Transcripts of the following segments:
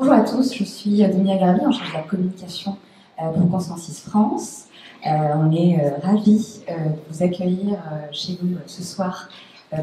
Bonjour à tous, je suis Dunia Garbi, en charge de la communication euh, pour Consensus France. Euh, on est euh, ravis de vous accueillir chez nous ce soir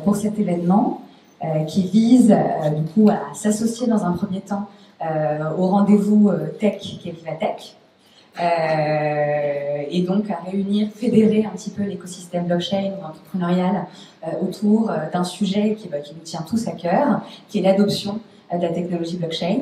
pour cet événement qui vise du coup à s'associer dans un premier temps au rendez-vous tech qui est Vivatech. Et donc à réunir, fédérer un petit peu l'écosystème blockchain ou entrepreneurial autour d'un sujet bah, qui, nous tient tous à cœur, qui est l'adoption de la technologie blockchain.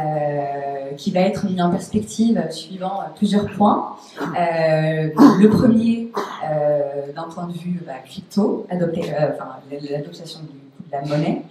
Euh, qui va être mis en perspective suivant plusieurs points. Euh, le premier, euh, d'un point de vue bah, crypto, l'adoption de la monnaie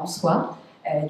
en soi,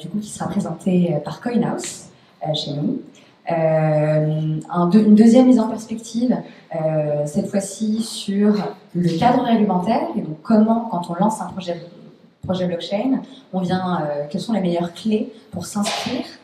du coup qui sera présenté par CoinHouse chez nous. une deuxième mise en perspective, cette fois-ci sur le cadre réglementaire et donc comment, quand on lance un projet, blockchain, on vient, quelles sont les meilleures clés pour s'inscrire euh,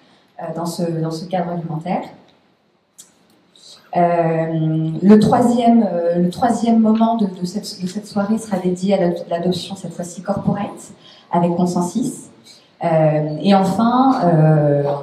dans, ce, dans ce cadre alimentaire. Euh, le, troisième, euh, le troisième moment de, cette, de, cette, soirée sera dédié à l'adoption, cette fois-ci corporate, avec consensus. et enfin,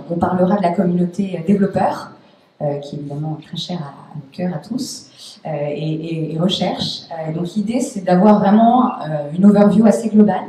on parlera de la communauté développeur, qui est évidemment très chère à, nos cœurs à tous, et, recherche. donc l'idée, c'est d'avoir vraiment une overview assez globale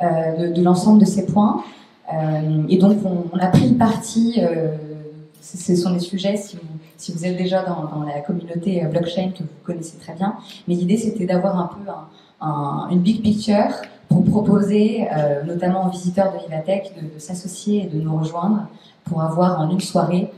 de, de l'ensemble de ces points, euh, et donc, on, a pris le parti, euh, ce sont des sujets, si vous, êtes déjà dans, la communauté blockchain que vous connaissez très bien, mais l'idée c'était d'avoir un peu une big picture pour proposer, euh, notamment aux visiteurs de Vivatech, de, s'associer et de nous rejoindre pour avoir en une soirée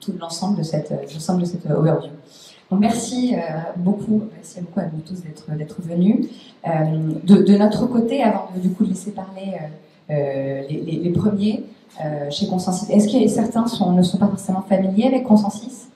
tout l'ensemble de cette, l'ensemble de cette overview. Donc merci beaucoup, merci beaucoup à vous tous d'être, d'être venus. de, notre côté, avant de, du coup de laisser parler euh, les, premiers euh, chez Consensus. Est-ce que certains ne sont pas forcément familiers avec Consensus?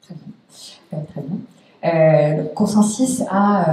Très bien. Euh. Consensus a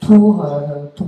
pour,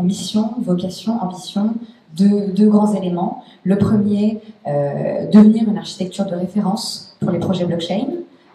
mission, vocation, ambition deux, grands éléments. Le premier, devenir une architecture de référence pour les projets blockchain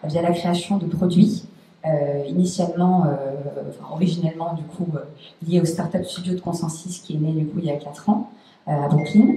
via la création de produits euh, initialement, euh, enfin, originellement du coup euh, lié au Startup Studio de Consensus qui est né du coup il y a 4 ans à Brooklyn.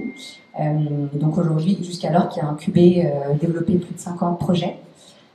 donc aujourd'hui, jusqu'alors, qui a incubé, développé plus de 50 projets.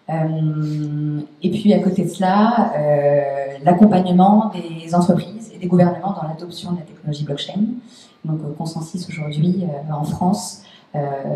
et puis à côté de cela, l'accompagnement des entreprises et des gouvernements dans l'adoption de la technologie blockchain. Donc Consensus aujourd'hui en France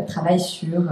travaille sur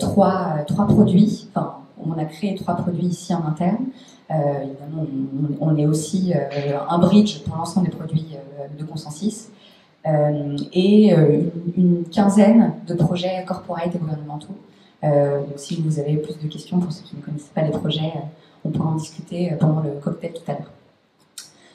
trois, trois produits, enfin on a créé trois produits ici en interne. Euh, on, est aussi euh, un bridge pour l'ensemble des produits euh, de consensus. et une, quinzaine de projets corporate et gouvernementaux. donc si vous avez plus de questions pour ceux qui ne connaissent pas les projets, on pourra en discuter pendant le cocktail tout à l'heure.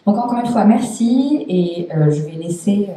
Donc encore une fois, merci et je vais laisser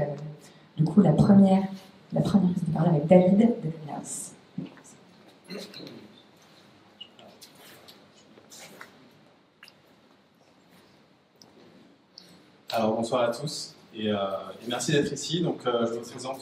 du coup la première, la première de parole avec David de House. Alors bonsoir à tous et, euh, merci d'être ici. Donc euh, je me présente.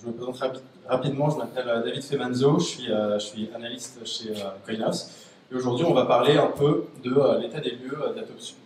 Je me présente rapidement. Je m'appelle euh, David Femanzo. Je suis, je suis analyste chez Coinhouse. Et aujourd'hui, on va parler un peu de l'état des lieux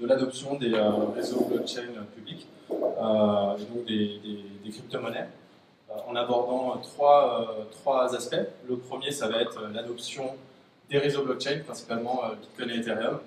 de l'adoption des réseaux blockchain publics et donc des, des, crypto-monnaies en abordant trois, trois aspects. Le premier, ça va être l'adoption des réseaux blockchain, principalement Bitcoin et Ethereum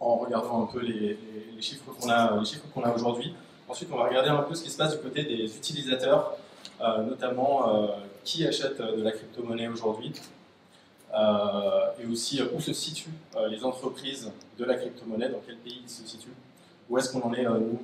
en regardant un peu les, chiffres qu'on a, aujourd'hui. Ensuite, on va regarder un peu ce qui se passe du côté des utilisateurs, euh, notamment euh, qui achète de la crypto-monnaie aujourd'hui, euh, et aussi où se situent les entreprises de la crypto-monnaie, dans quel pays ils se situent, où est-ce qu'on en est, nous,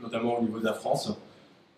notamment au niveau de la France.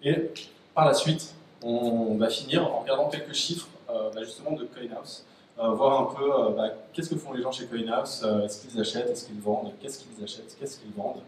Et par la suite, on va finir en regardant quelques chiffres bah, justement de CoinHouse, euh, voir un peu euh, bah, qu'est-ce que font les gens chez CoinHouse, euh, est-ce qu'ils achètent, est-ce qu'ils vendent, qu'est-ce qu'ils achètent, qu'est-ce qu'ils vendent,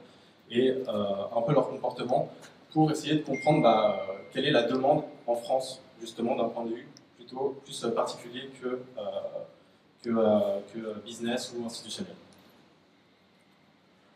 et un peu leur comportement pour essayer de comprendre bah, quelle est la demande en France, justement d'un point de vue plutôt plus particulier que, que, business ou institutionnel.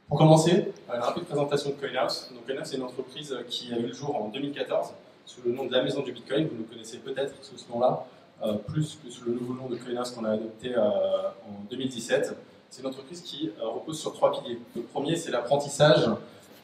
Pour commencer, une rapide présentation de CoinHouse. Donc CoinHouse est une entreprise qui a eu le jour en 2014 sous le nom de la Maison du Bitcoin. Vous nous connaissez peut-être sous ce nom-là. Euh, plus que sous le nouveau nom de Coinhouse qu'on a adopté euh, en 2017. C'est une entreprise qui euh, repose sur trois piliers. Le premier, c'est l'apprentissage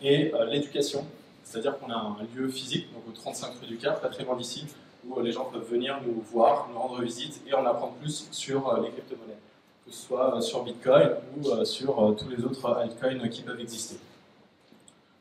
et l'éducation. C'est-à-dire qu'on a un lieu physique, donc au 35 rue du Cap, pas très loin d'ici, où les gens peuvent venir nous voir, nous rendre visite et en apprendre plus sur les crypto-monnaies, que ce soit sur Bitcoin ou sur tous les autres altcoins qui peuvent exister.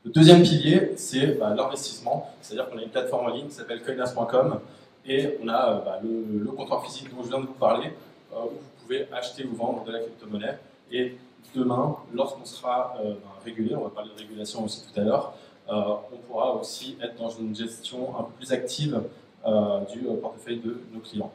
Le deuxième pilier, c'est bah, l'investissement, c'est-à-dire qu'on a une plateforme en ligne qui s'appelle coinas.com et on a bah, le, comptoir physique dont je viens de vous parler, où vous pouvez acheter ou vendre de la crypto-monnaie. Et demain, lorsqu'on sera euh, ben, régulé, on va parler de régulation aussi tout à l'heure, euh, on pourra aussi être dans une gestion un peu plus active euh, du portefeuille de nos clients.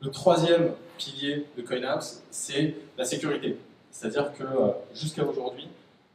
Le troisième pilier de CoinApps, c'est la sécurité. C'est-à-dire que jusqu'à aujourd'hui,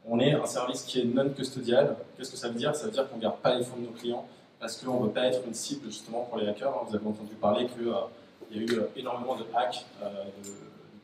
on est un service qui est non custodial. Qu'est-ce que ça veut dire? Ça veut dire qu'on ne garde pas les fonds de nos clients parce qu'on ne veut pas être une cible justement pour les hackers. Vous avez entendu parler qu'il y a eu énormément de hacks de,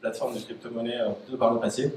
plateformes de crypto-monnaie euh, de par le passé.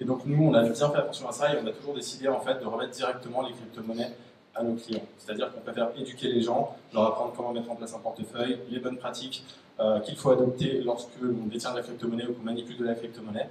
Et donc nous, on a bien fait attention à ça et on a toujours décidé en fait de remettre directement les crypto-monnaies à nos clients. C'est-à-dire qu'on préfère éduquer les gens, leur apprendre comment mettre en place un portefeuille, les bonnes pratiques euh, qu'il faut adopter lorsque l'on détient de la crypto-monnaie ou qu'on manipule de la crypto-monnaie.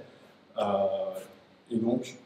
Euh, et donc,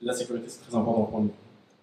la sécurité, c'est très important pour nous.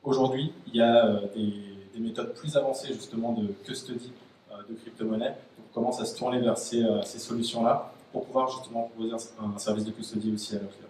Aujourd'hui, il y a des, des, méthodes plus avancées justement de custody de crypto-monnaie. On commence à se tourner vers ces, ces solutions-là pour pouvoir justement proposer un, service de custody aussi à nos clients.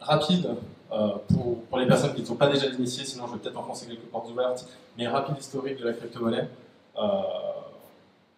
Rapide, euh, pour, les personnes qui ne sont pas déjà initiées, sinon je vais peut-être enfoncer quelques portes ouvertes, mais rapide historique de la crypto-monnaie. Euh,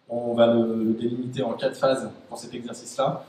on va le, délimiter en quatre phases pour cet exercice-là.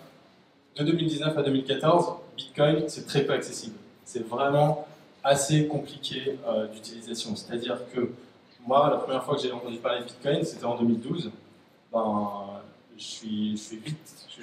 De 2019 à 2014, Bitcoin, c'est très peu accessible. C'est vraiment assez compliqué euh, d'utilisation. C'est-à-dire que moi, la première fois que j'ai entendu parler de Bitcoin, c'était en 2012. Ben, je suis,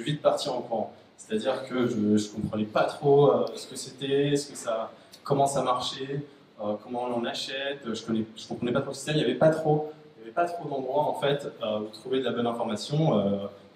vite, parti en courant. C'est-à-dire que je ne comprenais pas trop euh, ce que c'était, ce que ça, comment ça marchait, euh, comment on achète. Je ne comprenais pas trop le système. Il n'y avait pas trop, trop d'endroits en fait où trouver de la bonne information.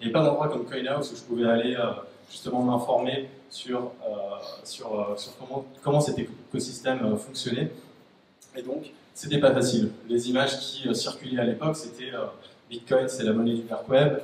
il n'y avait pas d'endroit comme CoinHouse où je pouvais aller justement m'informer sur, sur, sur, comment, comment cet écosystème fonctionnait. Et donc, c'était pas facile. Les images qui circulaient à l'époque, c'était Bitcoin, c'est la monnaie du dark web.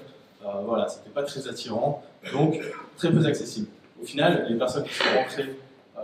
Euh, voilà, c'était pas très attirant, donc très peu accessible. Au final, les personnes qui sont rentrées euh,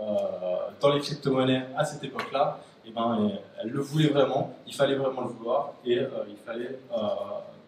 dans les crypto-monnaies à cette époque-là, eh ben, elles le voulaient vraiment, il fallait vraiment le vouloir, et euh, il fallait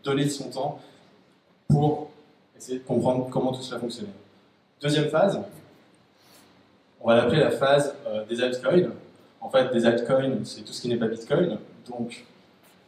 donner son temps pour essayer de comprendre comment tout cela fonctionnait. Deuxième phase, on va l'appeler la phase des altcoins. En fait, des altcoins, c'est tout ce qui n'est pas Bitcoin. Donc,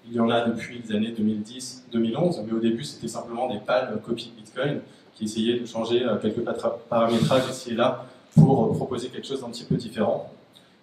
il y en a depuis les années 2010-2011, mais au début c'était simplement des pâles copies de Bitcoin qui essayaient de changer euh, quelques paramétrages ici et là pour euh, proposer quelque chose d'un petit peu différent.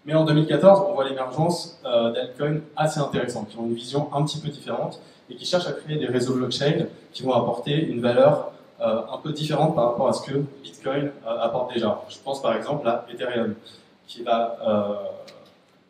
Mais en 2014, on voit l'émergence euh, d'altcoins assez intéressantes, qui ont une vision un petit peu différente et qui cherchent à créer des réseaux blockchain qui vont apporter une valeur un peu différente par rapport à ce que Bitcoin apporte déjà. Je pense par exemple à Ethereum, qui va,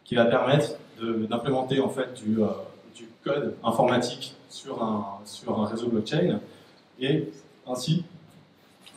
qui va permettre d'implémenter en fait du, code informatique sur un, sur un réseau blockchain et ainsi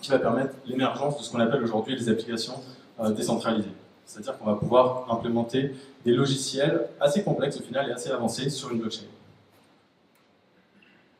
qui va permettre l'émergence de ce qu'on appelle aujourd'hui les applications euh, décentralisées. C'est-à-dire qu'on va pouvoir implémenter des logiciels assez complexes au final et assez avancés sur une blockchain.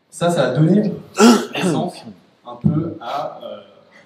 Ça, ça a donné naissance un peu à, euh,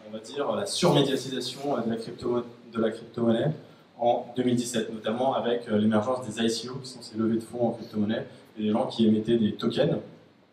on va dire, la surmédiatisation de la, crypto, crypto-monnaie en 2017, notamment avec euh, l'émergence des ICO, qui sont ces levées de fonds en crypto-monnaie, des gens qui émettaient des tokens,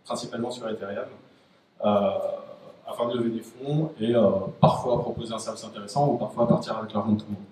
principalement sur Ethereum, euh, afin de lever des fonds et parfois proposer un service intéressant ou parfois partir avec l'argent de tout le monde.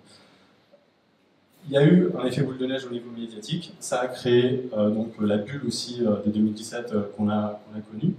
Il y a eu un effet boule de neige au niveau médiatique, ça a créé donc la bulle aussi de 2017 qu'on a, qu'on a connue.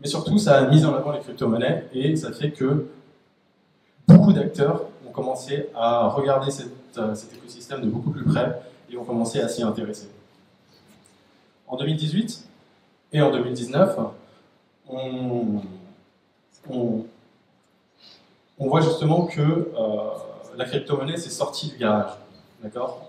Mais surtout, ça a mis en avant les crypto-monnaies et ça fait que beaucoup d'acteurs ont commencé à regarder cet écosystème de beaucoup plus près et ont commencé à s'y intéresser. En 2018 et en 2019, on, voit justement que euh, la crypto-monnaie s'est sortie du garage.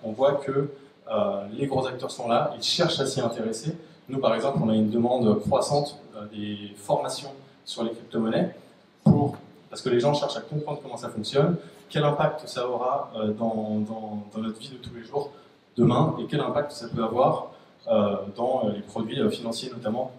On voit que euh, les gros acteurs sont là, ils cherchent à s'y intéresser. Nous, par exemple, on a une demande croissante euh, des formations sur les crypto-monnaies pour, parce que les gens cherchent à comprendre comment ça fonctionne, quel impact ça aura dans, dans, notre vie de tous les jours demain et quel impact ça peut avoir euh, dans euh, les produits euh, financiers notamment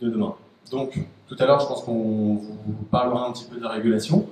de demain. Donc, tout à l'heure, je pense qu'on vous parlera un petit peu de la régulation.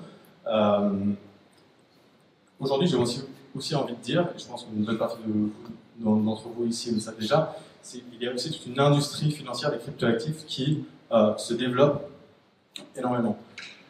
Aujourd'hui, j'ai aussi aussi envie de dire, et je pense qu'une bonne partie d'entre vous ici le savent déjà, qu'il y a aussi toute une industrie financière des cryptoactifs qui euh, se développe énormément.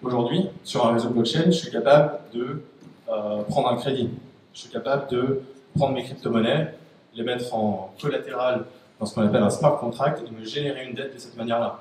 Aujourd'hui, sur un réseau blockchain, je suis capable de euh, prendre un crédit. Je suis capable de prendre mes crypto-monnaies, les mettre en collatéral dans ce qu'on appelle un smart contract et me générer une dette de cette manière-là.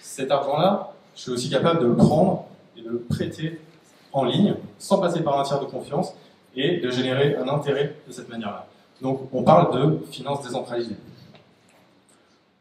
Cet argent-là, je suis aussi capable de le prendre et de le prêter en ligne sans passer par un tiers de confiance et de générer un intérêt de cette manière-là. Donc on parle de finances décentralisées.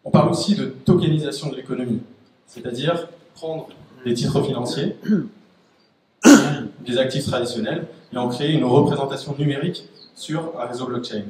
On parle aussi de tokenisation de l'économie, c'est-à-dire prendre des titres financiers, des actifs traditionnels, et en créer une représentation numérique sur un réseau blockchain.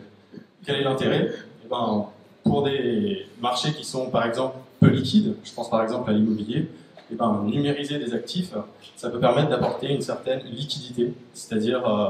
Quel est l'intérêt? Eh ben, Pour des marchés qui sont par exemple peu liquides, je pense par exemple à l'immobilier, eh ben, numériser des actifs, ça peut permettre d'apporter une certaine liquidité, c'est-à-dire euh,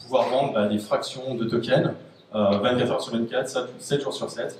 pouvoir vendre bah, des fractions de tokens 24 euh, heures sur 24, 7 jours sur 7,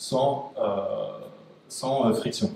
sans, euh, sans friction.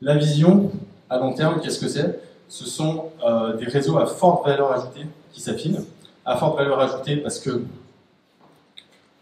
La vision, à long terme, qu'est-ce que c'est? Ce sont des réseaux à forte valeur ajoutée qui s'affinent. À forte valeur ajoutée parce que,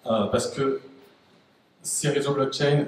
parce que ces réseaux blockchain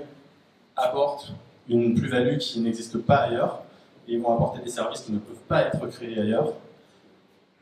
apportent une plus-value qui n'existe pas ailleurs et vont apporter des services qui ne peuvent pas être créés ailleurs,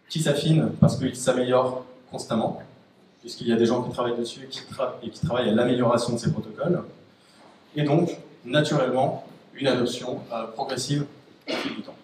qui s'affinent parce qu'ils s'améliorent constamment, puisqu'il y a des gens qui travaillent dessus et qui, travaillent à l'amélioration de ces protocoles, et donc, naturellement, une adoption euh, progressive au fil du temps.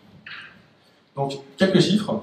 Donc, quelques chiffres.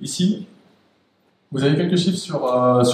Ici, vous avez quelques chiffres sur, euh,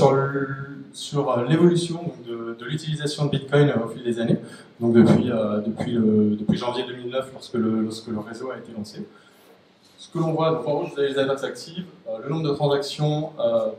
sur euh, l'évolution de, l'utilisation de Bitcoin au fil des années, donc depuis, depuis, depuis janvier 2009 lorsque lorsque le réseau a été lancé. Ce que l'on voit, donc en rouge vous avez les adresses actives, euh, le nombre de transactions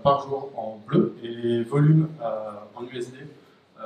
par jour en bleu et les volumes en USD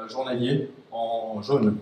journaliers en jaune.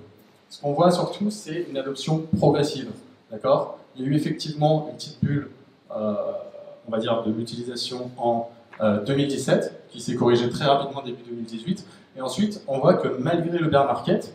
Ce qu'on voit surtout, c'est une adoption progressive. D'accord? Il y a eu effectivement une petite bulle, on va dire, de l'utilisation en 2017, euh, qui s'est corrigé très rapidement début 2018. Et ensuite, on voit que malgré le bear market,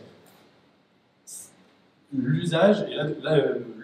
l'usage et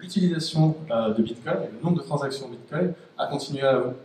l'utilisation euh, de Bitcoin, le nombre de transactions Bitcoin a continué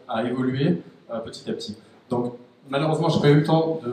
à, évoluer euh, petit à petit. Donc, malheureusement, je n'ai pas eu le temps de,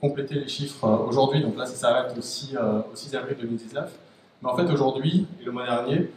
compléter les chiffres aujourd'hui, donc là, ça s'arrête au 6, au 6 avril 2019. Mais en fait, aujourd'hui et le mois dernier,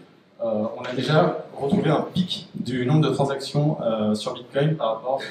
euh, on a déjà retrouvé un pic du nombre de transactions euh, sur Bitcoin par rapport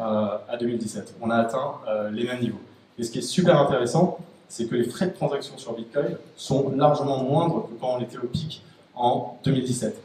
euh, à 2017. On a atteint les mêmes niveaux. Et ce qui est super intéressant, c'est que les frais de transaction sur Bitcoin sont largement moindres que quand on était au pic en 2017.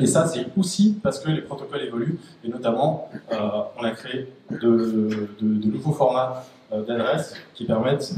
Et ça, c'est aussi parce que les protocoles évoluent, et notamment, on a créé de, nouveaux formats d'adresses qui permettent,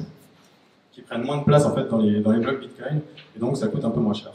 qui prennent moins de place en fait dans les, dans les blocs Bitcoin, et donc ça coûte un peu moins cher.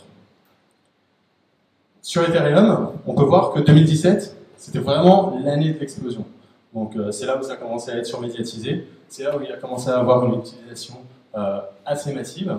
Sur Ethereum, on peut voir que 2017, c'était vraiment l'année de l'explosion. Donc euh, c'est là où ça a commencé à être surmédiatisé, c'est là où il a commencé à avoir une utilisation euh, assez massive.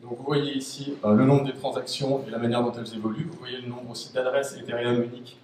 Donc vous voyez ici euh, le nombre des transactions et la manière dont elles évoluent. Vous voyez le nombre aussi d'adresses Ethereum uniques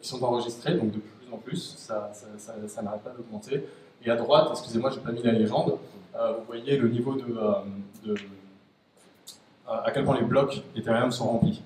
qui sont enregistrées, donc de plus en plus, ça, n'arrête pas d'augmenter. Et à droite, excusez-moi, j'ai pas mis la légende, vous voyez le niveau de à quel point les blocs Ethereum sont remplis.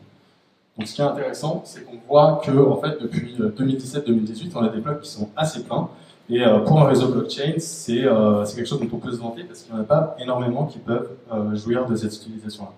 Donc ce qui est intéressant, c'est qu'on voit que en fait, depuis 2017-2018, on a des blocs qui sont assez pleins. Et euh, pour un réseau blockchain, euh, c'est quelque chose dont on peut se vanter parce qu'il n'y en a pas énormément qui peuvent euh, jouir de cette utilisation-là.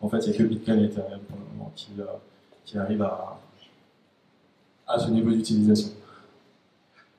En fait, il n'y a que Bitcoin et Ethereum pour le moment qui, arrivent à, ce niveau d'utilisation.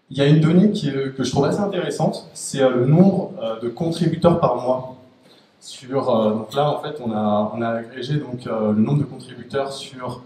Il y a une donnée que je trouve assez intéressante, c'est le nombre de contributeurs par mois euh, donc là, en fait, on a, agrégé donc, euh, le nombre de contributeurs sur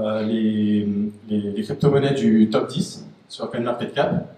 euh, les, les, crypto-monnaies du top 10 sur CoinMarketCap.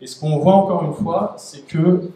Et ce qu'on voit encore une fois, c'est que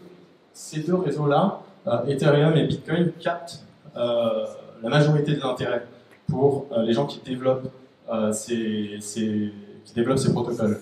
ces deux réseaux-là, Ethereum et Bitcoin, captent la majorité de l'intérêt pour les gens qui développent, ces, ces, qui développent ces protocoles.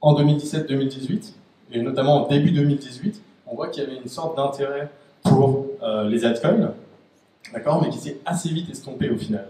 En 2017-2018, et notamment en début 2018, on voit qu'il y avait une sorte d'intérêt pour euh, les altcoins, d'accord, mais qui s'est assez vite estompé au final.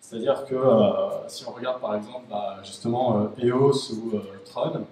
C'est-à-dire que euh, si on regarde par exemple bah, justement euh, EOS ou Tron,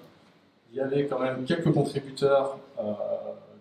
il y avait quand même quelques contributeurs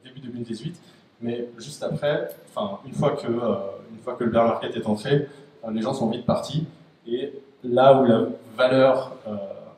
début 2018, mais juste après, enfin une fois que une fois que le bear market est entré, les gens sont vite partis. Et là où la valeur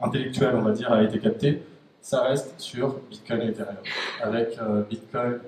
intellectuelle, on va dire, a été captée, ça reste sur Bitcoin et Ethereum, avec Bitcoin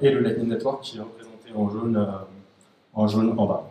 et le Lightning Network qui est représenté en jaune, en jaune en bas.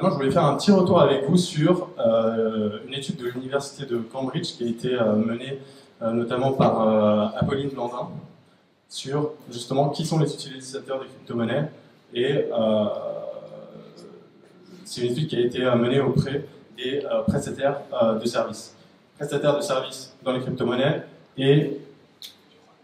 Maintenant, je voulais faire un petit retour avec vous sur euh, une étude de l'université de Cambridge qui a été euh, menée euh, notamment par Apolline Blandin sur justement qui sont les utilisateurs des crypto-monnaies et c'est une étude qui a été menée auprès des prestataires de services. Prestataires de services dans les crypto-monnaies et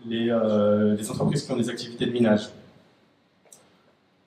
les, les entreprises qui ont des activités de minage.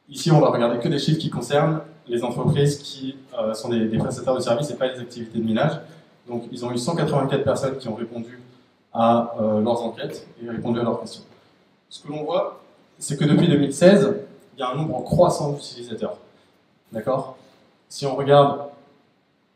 Ici, on va regarder que des chiffres qui concernent les entreprises qui euh, sont des, prestataires de services et pas les activités de minage. Donc, ils ont eu 184 personnes qui ont répondu à euh, leurs enquêtes et répondu à leurs questions. Ce que l'on voit, c'est que depuis 2016, il y a un nombre croissant d'utilisateurs. D'accord? Si on regarde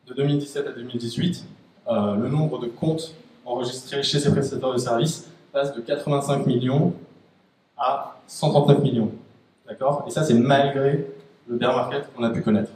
de 2017 à 2018, euh, le nombre de comptes enregistrés chez ces prestataires de services passe de 85 millions à 139 millions. D'accord? Et ça, c'est malgré le bear market qu'on a pu connaître.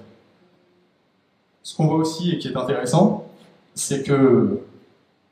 Ce qu'on voit aussi et qui est intéressant, c'est que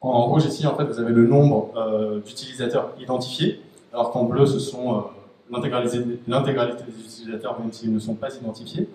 en rouge ici, en fait, vous avez le nombre euh, d'utilisateurs identifiés, alors qu'en bleu, ce sont euh, l'intégralité des utilisateurs, même s'ils ne sont pas identifiés.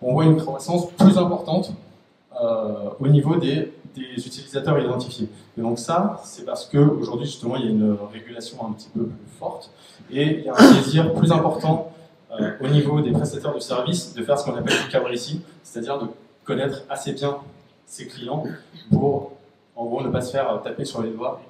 On voit une croissance plus importante au niveau des, des, utilisateurs identifiés. Et donc ça, c'est parce qu'aujourd'hui, justement, il y a une régulation un petit peu plus forte et il y a un désir plus important euh, au niveau des prestataires de services de faire ce qu'on appelle du ici, c'est-à-dire de connaître assez bien ses clients pour, en gros, ne pas se faire taper sur les doigts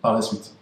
par la suite.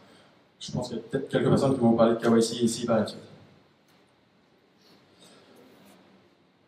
Je pense qu'il y a peut-être quelques personnes qui vont parler de KYC ici par la.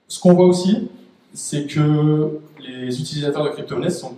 Ce qu'on voit aussi, c'est que les utilisateurs de crypto-monnaies sont,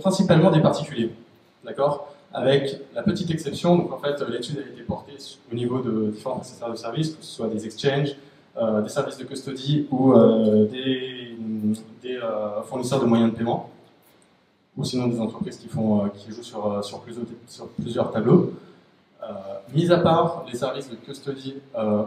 principalement des particuliers. D'accord? Avec la petite exception, donc en fait l'étude a été portée au niveau de différents prestataires de services, que ce soit des exchanges, euh, des services de custody ou euh, des, euh, fournisseurs de moyens de paiement, ou sinon des entreprises qui, jouent sur, sur, plusieurs, sur plusieurs tableaux. mis à part les services de custody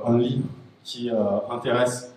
only qui intéressent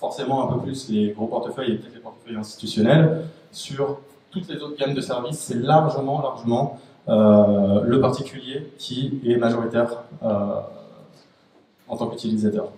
forcément un peu plus les gros portefeuilles et peut-être les portefeuilles institutionnels, sur toutes les autres gammes de services, c'est largement, largement euh, le particulier qui est majoritaire euh, en tant qu'utilisateur.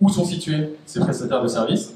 Où sont situés ces prestataires de services?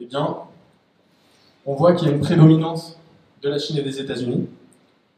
Eh bien, on voit qu'il y a une prédominance de la Chine et des États-Unis,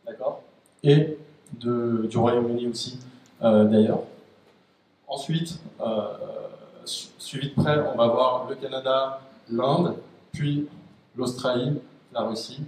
d'accord? Et du Royaume-Uni aussi, euh, d'ailleurs. Ensuite, suivi de près, on va voir le Canada, l'Inde, puis l'Australie, la Russie,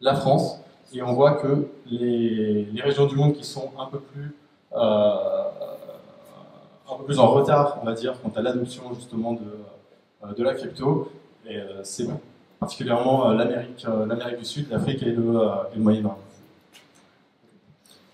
la France, et on voit que les, régions du monde qui sont un peu plus euh, un peu plus en retard, on va dire, quant à l'adoption justement de, euh, la crypto, euh, c'est particulièrement l'Amérique, l'Amérique du Sud, l'Afrique et le, Moyen-Orient.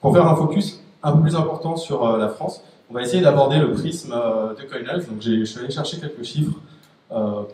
Pour faire un focus un peu plus important sur la France, on va essayer d'aborder le prisme de CoinHealth. Donc je suis allé chercher quelques chiffres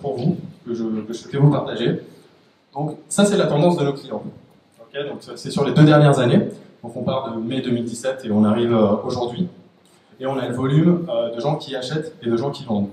pour vous que je, que je vous partager. Donc ça, c'est la tendance de nos clients. donc c'est sur les deux dernières années. Donc on part de mai 2017 et on arrive euh, aujourd'hui. Et on a le volume euh, de gens qui achètent et de gens qui vendent.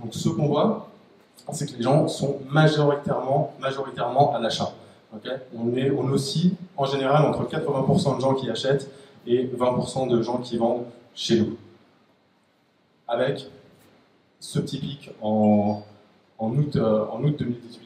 Donc ce qu'on voit, c'est que les gens sont majoritairement, majoritairement à l'achat. on, est, on aussi en général entre 80% de gens qui achètent et 20% de gens qui vendent chez nous. Avec ce petit pic en, août, euh, en août 2018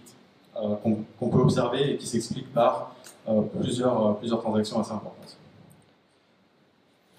euh, qu'on peut observer et qui s'explique par euh, plusieurs, euh, transactions assez importantes.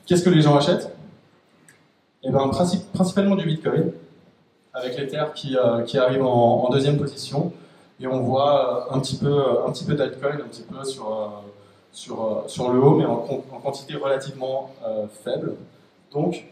Qu'est-ce que les gens achètent? Eh bien, principalement du Bitcoin, avec l'Ether qui, qui arrive en, deuxième position, et on voit un petit peu, un un petit peu sur, le haut, mais en quantité relativement faible. Donc,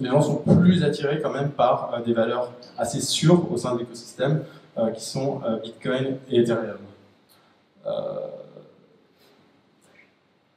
les gens sont plus attirés quand même par des valeurs assez sûres au sein de l'écosystème, euh, qui sont euh, Bitcoin et Ethereum. Euh,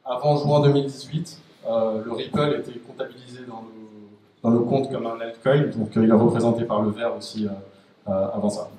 avant juin 2018, le Ripple était comptabilisé dans le, dans le compte comme un altcoin, donc il est représenté par le vert aussi avant ça.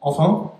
Enfin,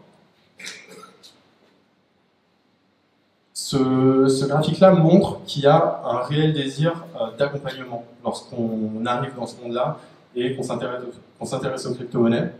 ce, graphique-là montre qu'il y a un réel désir d'accompagnement lorsqu'on arrive dans ce monde-là et qu'on s'intéresse aux crypto-monnaies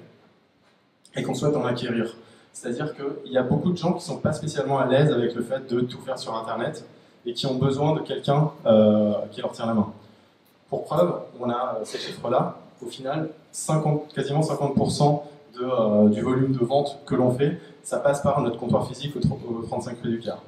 et qu'on souhaite en acquérir. C'est-à-dire qu'il y a beaucoup de gens qui ne sont pas spécialement à l'aise avec le fait de tout faire sur Internet et qui ont besoin de quelqu'un euh, qui leur tient la main. Pour preuve, on a ces chiffres-là. Au final, 50, quasiment 50% de, euh, du volume de vente que l'on fait, ça passe par notre comptoir physique au, 35 rue du Car.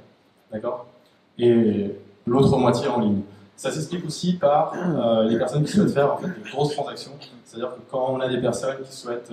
D'accord? Et l'autre moitié en ligne. Ça s'explique aussi par euh, les personnes qui souhaitent faire en fait, des grosses transactions. C'est-à-dire que quand on a des personnes qui souhaitent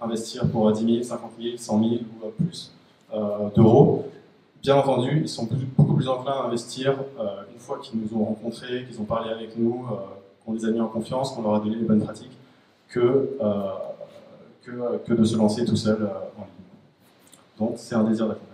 investir pour 10 000, 50 000, 100 000 ou plus d'euros, Bien entendu, ils sont beaucoup plus enclins à investir euh, une fois qu'ils nous ont rencontrés, qu'ils ont parlé avec nous, euh, qu'on les a mis en confiance, qu'on leur a donné les bonnes pratiques, que, euh, que, de se lancer tout seul en ligne. Donc c'est un désir d'accompagnement.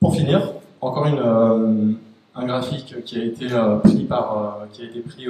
Pour finir, encore une, un graphique qui a été pris, par, qui a été pris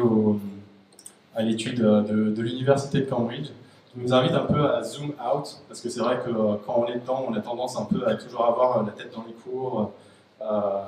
à l'étude de, l'Université de Cambridge nous invite un peu à zoom out, parce que c'est vrai que euh, quand on est dedans, on a tendance un peu à toujours avoir la tête dans les cours. Euh,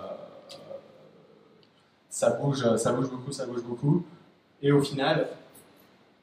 ça bouge, ça bouge beaucoup, ça bouge beaucoup. Et au final,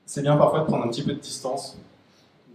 c'est bien parfois de prendre un petit peu de distance,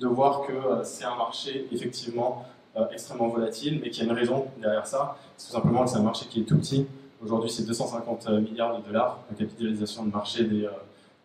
de voir que euh, c'est un marché effectivement extrêmement volatile, mais qu'il y a une raison derrière ça. C'est tout simplement que c'est un marché qui est tout petit. Aujourd'hui, c'est 250 milliards de dollars, la capitalisation de marché des,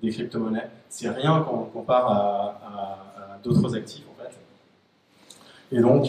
des crypto-monnaies. C'est rien quand on compare à, d'autres actifs, en fait. Et donc,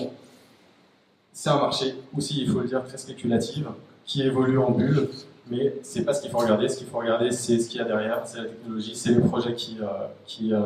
c'est un marché aussi, il faut le dire, très spéculatif, qui évolue en bulle, mais c'est pas ce qu'il faut regarder. Ce qu'il faut regarder, c'est ce qu'il y a derrière, c'est la technologie, c'est les projets qui, euh, qui, euh,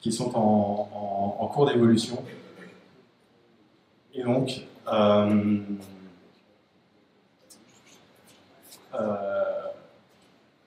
qui sont en, cours d'évolution. Et donc, euh,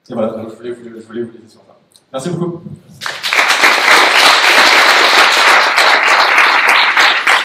et voilà, donc je voulais, je voulais vous laisser sur ça. Merci beaucoup.